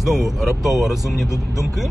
Знову раптово розумні думки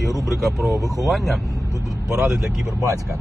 і рубрика про виховання. Тут будуть поради для кібербатька.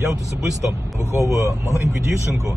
Я от особисто виховую маленьку дівчинку.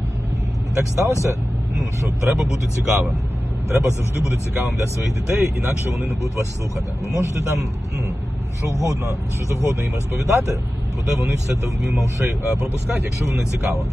І так сталося, ну що треба бути цікавим. Треба завжди бути цікавим для своїх дітей, інакше вони не будуть вас слухати. Ви можете там, ну, що вгодно, що завгодно їм розповідати, проте вони все там мимо ушей е, пропускають, якщо їм не цікаво.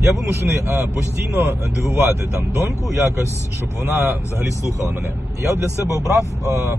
Я вимушений е, постійно дивувати там доньку якось, щоб вона взагалі слухала мене. Я для себе обрав е,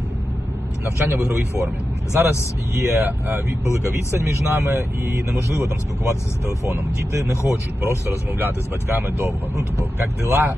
навчання в ігровій формі. Зараз є е, велика відстань між нами і неможливо там спілкуватися за телефоном. Діти не хочуть просто розмовляти з батьками довго. Ну тобто, як дела,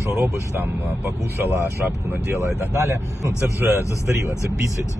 що робиш там, покушала, шапку наділа і так далі. Ну це вже застаріло, це бісить,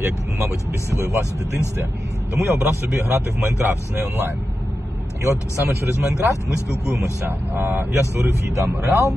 як ну, мабуть бісило і вас у дитинстві. Тому я обрав собі грати в Майнкрафт з нею онлайн. І от саме через Майнкрафт ми спілкуємося. Я створив їй там Realm,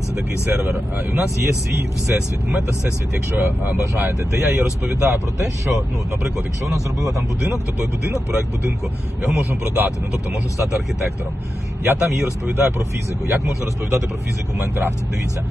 це такий сервер. І в нас є свій всесвіт, мета-всесвіт, якщо бажаєте. Де я їй розповідаю про те, що, ну, наприклад, якщо вона зробила там будинок, то той будинок, проект будинку, його можна продати. Ну тобто можна стати архітектором. Я там їй розповідаю про фізику. Як можна розповідати про фізику в Майнкрафті? Дивіться.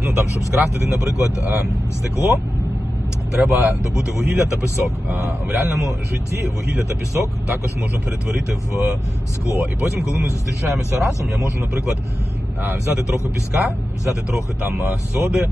Ну там, щоб скрафтити, наприклад, стекло. Треба добути вугілля та пісок. В реальному житті вугілля та пісок також можна перетворити в скло. І потім, коли ми зустрічаємося разом, я можу, наприклад, взяти трохи піска, взяти трохи там соди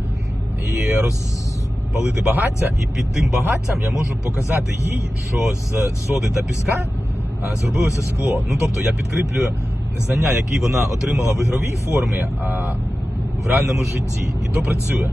і розпалити багаття. І під тим багаттям я можу показати їй, що з соди та піска зробилося скло. Ну тобто я підкріплюю знання, які вона отримала в ігровій формі. А, в реальному житті, і то працює.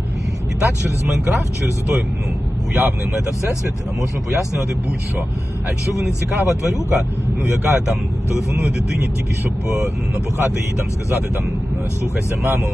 І так через Майнкрафт, через той ну, уявний мета-всесвіт можна пояснювати будь-що. А якщо ви не цікава тварюка, ну яка там телефонує дитині тільки щоб е, ну, напихати їй там сказати там е, слухайся маму,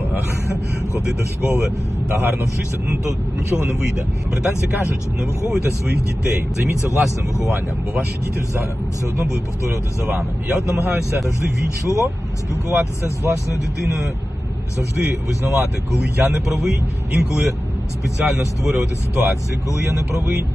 ходи до школи та гарно вчися, ну то нічого не вийде. Британці кажуть, не виховуйте своїх дітей, займіться власним вихованням, бо ваші діти все одно будуть повторювати за вами. Я от намагаюся завжди вічливо спілкуватися з власною дитиною завжди визнавати, коли я не правий, інколи спеціально створювати ситуації, коли я не правий,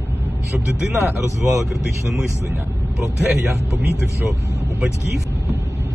щоб дитина розвивала критичне мислення. Проте я помітив, що у батьків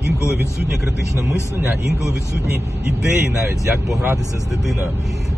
інколи відсутнє критичне мислення, інколи відсутні ідеї навіть, як погратися з дитиною.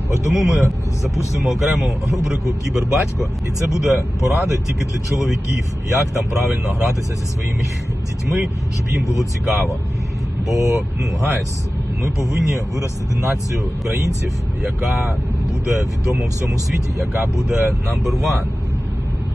От тому ми запустимо окрему рубрику Кібербатько, і це буде порада тільки для чоловіків, як там правильно гратися зі своїми дітьми, щоб їм було цікаво. Бо ну гайс, ми повинні виростити націю українців, яка буде відома у всьому світі, яка буде number one.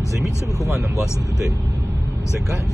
Займіться вихованням власних дітей. Це кайф.